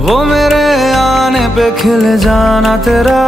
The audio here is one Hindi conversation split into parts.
वो मेरे आने पे खिल जाना तेरा।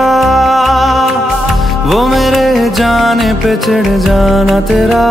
वो मेरे जाने पे चिढ़ जाना तेरा।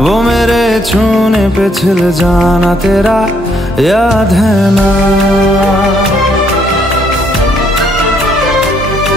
वो मेरे छूने पे छिल जाना तेरा। याद है ना।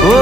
वो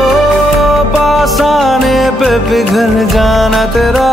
पास आने पे पिघल जाना तेरा।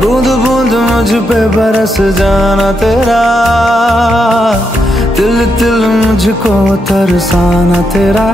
बूंद बूंद मुझ पे बरस जाना तेरा। तिल तिल मुझको तरसाना तेरा।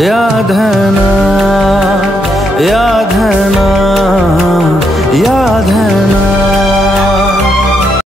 याद है ना याद है ना याद है ना।